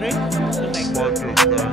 Harris lần này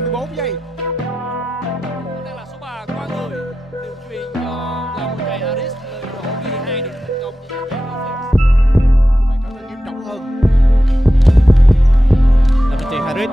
24 giây. Đang là số 3 qua người. Được truyền cho Lamontre Harris lời rổ ghi hai điểm thành công cho nhà này trở nên nghiêm trọng hơn. Lamontre Harris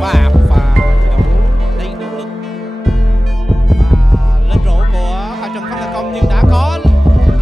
và một pha thi đấu đầy nỗ lực. Và lên rổ của pha trận không thành công nhưng đã có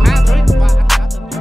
Harris và anh đã tận dụng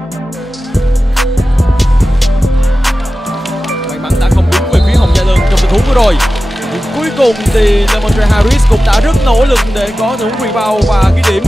may mắn đã không đúng về phía Hồng Gia Lân trong tình huống vừa rồi cuối cùng thì Lamontre Harris cũng đã rất nỗ lực để có những huống rebound và ghi điểm.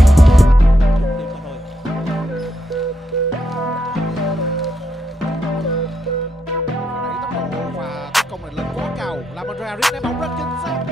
Tốc độ và công này lên quá cao. Lamontre Harris ném bóng rất chính xác.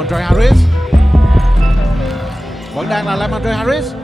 Lamontre Harris. Vẫn đang là Lamontre Harris Harris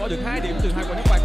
có được hai điểm từ hai quả ném phạt